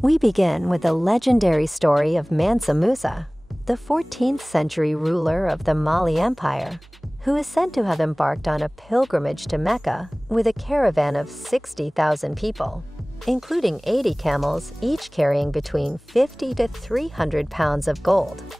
We begin with the legendary story of Mansa Musa, the 14th century ruler of the Mali Empire, who is said to have embarked on a pilgrimage to Mecca with a caravan of 60,000 people, including 80 camels, each carrying between 50 to 300 pounds of gold.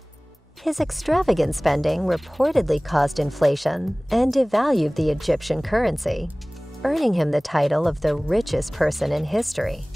His extravagant spending reportedly caused inflation and devalued the Egyptian currency, earning him the title of the richest person in history.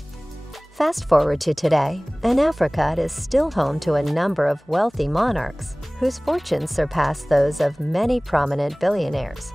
Fast forward to today, and Africa is still home to a number of wealthy monarchs whose fortunes surpass those of many prominent billionaires.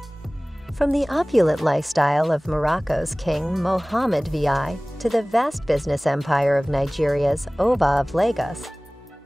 From the opulent lifestyle of Morocco's King Mohammed VI to the vast business empire of Nigeria's Oba of Lagos,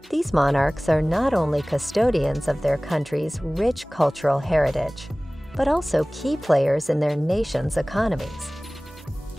these monarchs are not only custodians of their country's rich cultural heritage, but also key players in their nation's economies.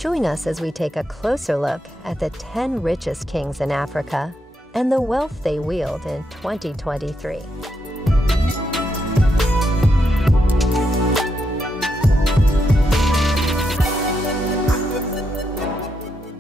Join us as we take a closer look at the 10 richest kings in Africa and the wealth they wield in 2023.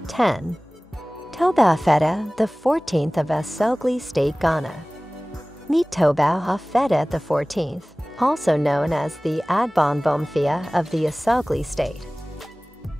Ten. Toba Afeta, the 14th of Asogli State, Ghana. Meet Toba Afeta the 14th, also known as the Adbon Bomfia of the Asogli State.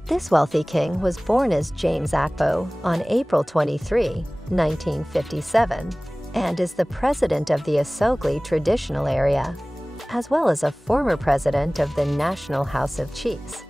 This wealthy king was born as James Akpo on April 23, 1957, and is the president of the Asogli traditional area, as well as a former president of the National House of Chiefs.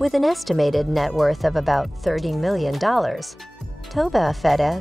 With an estimated net worth of about $30 million, Toba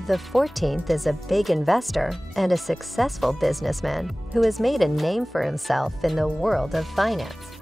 the 14th is a big investor and a successful businessman who has made a name for himself in the world of finance.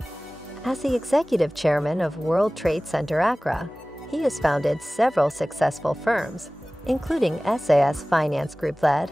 As the executive chairman of World Trade Center Accra, he has founded several successful firms, including SAS Finance Group led,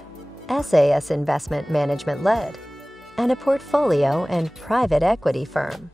SAS Investment Management led, and a portfolio and private equity firm.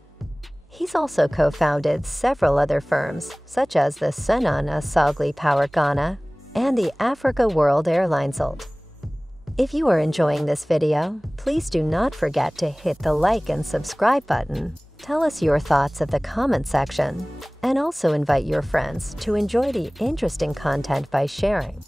He's also co-founded several other firms, such as the Sunon Asogli Power Ghana and the Africa World Airlines Ult. If you are enjoying this video, please do not forget to hit the like and subscribe button Tell us your thoughts at the comment section, and also invite your friends to enjoy the interesting content by sharing.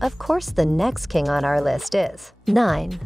Of course, the next king on our list is 9.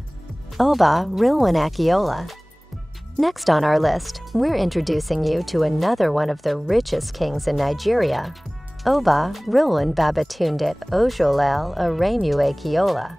Oba Rilwan Akiolu. Next on our list, we're introducing you to another one of the richest kings in Nigeria, Oba Rilwan Babatunde Ojolel Aremu Akiolu.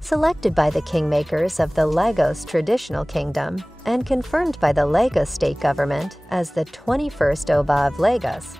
Selected by the kingmakers of the Lagos Traditional Kingdom and confirmed by the Lagos state government as the 21st Oba of Lagos,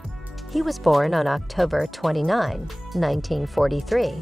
he was born on October 29, 1943,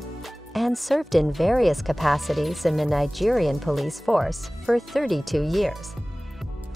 and served in various capacities in the Nigerian police force for 32 years.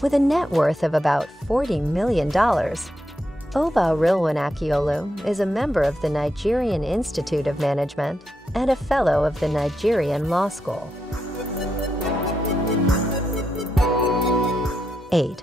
With a net worth of about $40 million, Oba Rilwan Akiolu is a member of the Nigerian Institute of Management and a fellow of the Nigerian Law School. 8.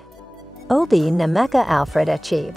Obi Nnaemeka Alfred Achebe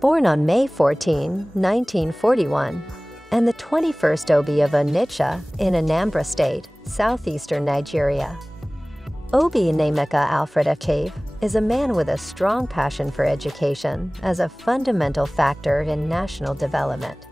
Born on May 14, 1941, and the 21st Obi of Onitsha in Anambra State, southeastern Nigeria. Obi Nnaemeka Alfred Achebe is a man with a strong passion for education as a fundamental factor in national development.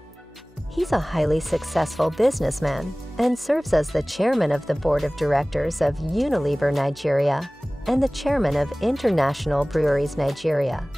He's a highly successful businessman and serves as the chairman of the board of directors of Unilever Nigeria and the chairman of International Breweries Nigeria.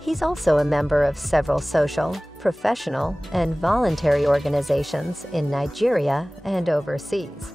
He's also a member of several social, professional, and voluntary organizations in Nigeria and overseas.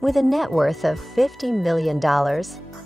With a net worth of $50 million,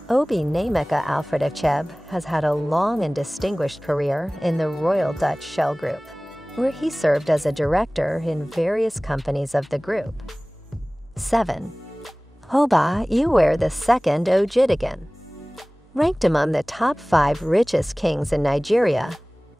Obi Nnaemeka Alfred Achebe has had a long and distinguished career in the Royal Dutch Shell Group, where he served as a director in various companies of the group. 7. Oba Ewuare II Ogidigan Ranked among the top five richest kings in Nigeria,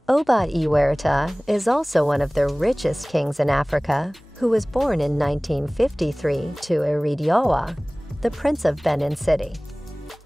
Oba Iwerita is also one of the richest kings in Africa who was born in 1953 to Erediauwa, the Prince of Benin City.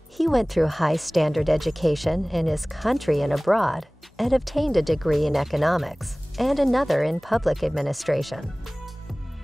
He went through high standard education in his country and abroad and obtained a degree in economics and another in public administration.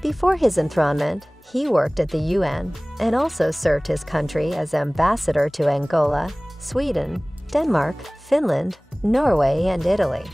Before his enthronement, he worked at the UN and also served his country as ambassador to Angola, Sweden, Denmark, Finland, Norway, and Italy.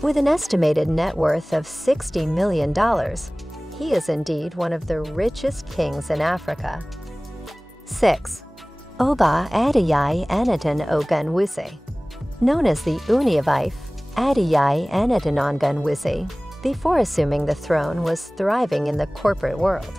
With an estimated net worth of $60 million, he is indeed one of the richest kings in Africa. 6. Oba Adeyeye Enitan Ogunwusi Known as the Uniavife, Adeyeye Enitan Ogunwusi, before assuming the throne was thriving in the corporate world.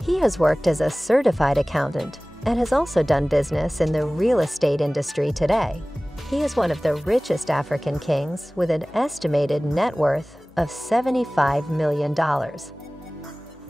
He has worked as a certified accountant and has also done business in the real estate industry today. He is one of the richest African kings with an estimated net worth of $75 million.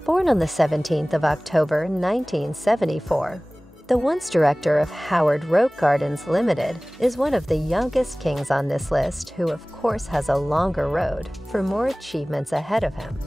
Born on the 17th of October 1974, the once director of Howard Roke Gardens Limited is one of the youngest kings on this list who of course has a longer road for more achievements ahead of him.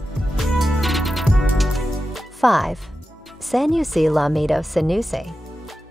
5. Sanusi Lamido Sanusi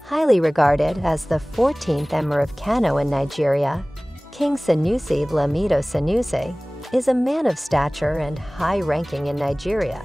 Highly regarded as the 14th Emir of Kano in Nigeria, King Sanusi Lamido Sanusi is a man of stature and high ranking in Nigeria.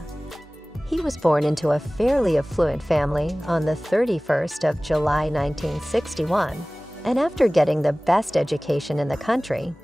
He was born into a fairly affluent family on the 31st of July 1961, and after getting the best education in the country,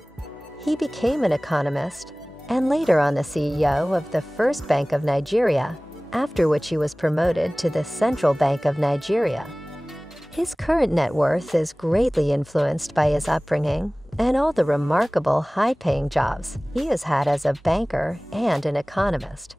he became an economist and later on the CEO of the First Bank of Nigeria, after which he was promoted to the Central Bank of Nigeria. His current net worth is greatly influenced by his upbringing and all the remarkable high-paying jobs he has had as a banker and an economist.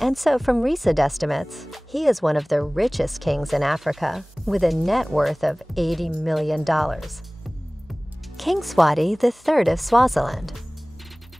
And so, from recent estimates, he is one of the richest kings in Africa with a net worth of $80 million. King Mswati III of Swaziland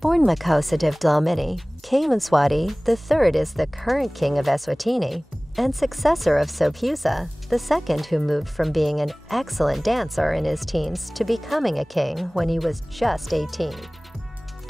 Born Makhosetive Dlamini, King Mswati III is the current king of Eswatini and successor of the second who moved from being an excellent dancer in his teens to becoming a king when he was just 18.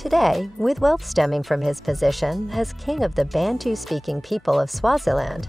Today, with wealth stemming from his position as king of the Bantu-speaking people of Swaziland,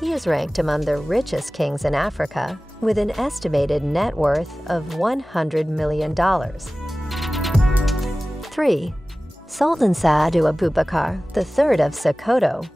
he is ranked among the richest kings in Africa with an estimated net worth of $100 million. 3. Sultan Saadu Abubakar, III of Sokoto.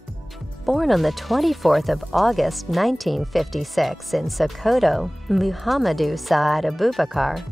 Born on the 24th of August 1956 in Sokoto, Muhammadu Saad Abubakar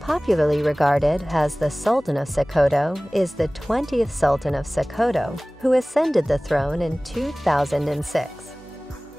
popularly regarded as the Sultan of Sokoto, is the 20th Sultan of Sokoto, who ascended the throne in 2006.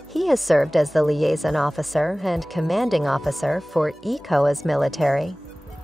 He has served as the liaison officer and commanding officer for ECOWAS military,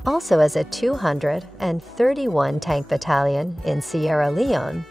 also as a 231 tank battalion in Sierra Leone,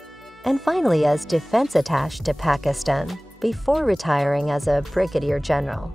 and finally as defense attaché to Pakistan before retiring as a brigadier general.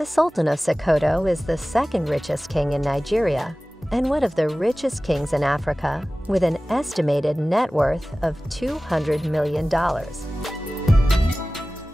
The Sultan of Sokoto is the second richest king in Nigeria and one of the richest kings in Africa with an estimated net worth of $200 million.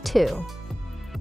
2.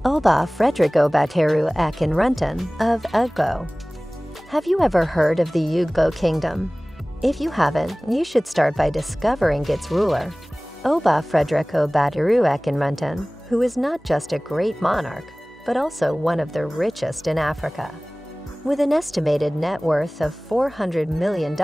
Oba Frederick Obateru Akinruntan of Ugbo. Have you ever heard of the Ugbo Kingdom? If you haven't, you should start by discovering its ruler, Oba Frederick Obateru Akinruntan, who is not just a great monarch, but also one of the richest in Africa. With an estimated net worth of $400 million,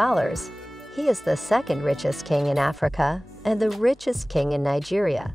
he is the second richest king in Africa and the richest king in Nigeria.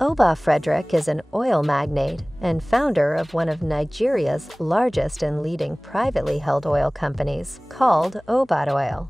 Oba Frederick is an oil magnate and founder of one of Nigeria's largest and leading privately held oil companies called Obat Oil.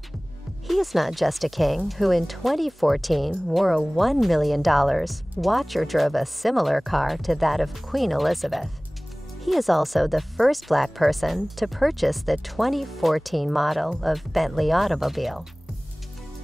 He is not just a king who in 2014 wore a $1 million watch or drove a similar car to that of Queen Elizabeth. He is also the first black person to purchase the 2014 model of Bentley automobile.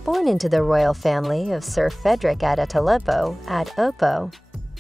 Born into the royal family of Sir Frederick Adetolepo at Opo,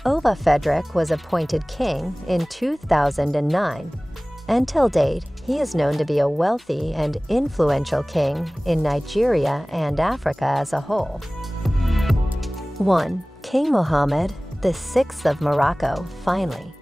Oba Frederick was appointed king in 2009. Until date, he is known to be a wealthy and influential king in Nigeria and Africa as a whole. 1. King Mohammed, the Sixth of Morocco, finally.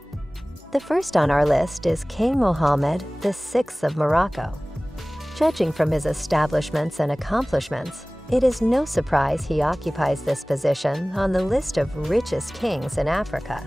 The first on our list is King Mohammed, the Sixth of Morocco. Judging from his establishments and accomplishments, it is no surprise he occupies this position on the list of richest kings in Africa.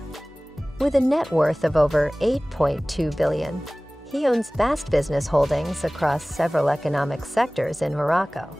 With a net worth of over 8.2 billion, he owns vast business holdings across several economic sectors in Morocco.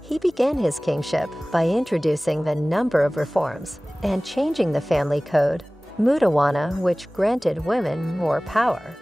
He began his kingship by introducing the number of reforms and changing the family code, Mudawana, which granted women more power.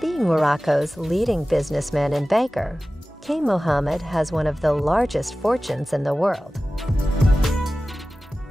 Being Morocco's leading businessman and banker, King Mohammed has one of the largest fortunes in the world.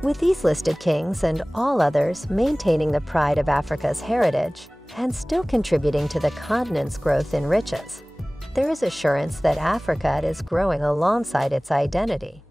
With these listed kings and all others maintaining the pride of Africa's heritage and still contributing to the continent's growth in riches, there is assurance that Africa is growing alongside its identity.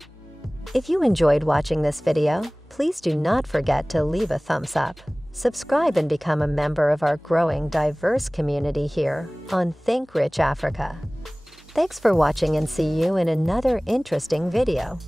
If you enjoyed watching this video, please do not forget to leave a thumbs up, subscribe and become a member of our growing diverse community here on Think Rich Africa. Thanks for watching and see you in another interesting video.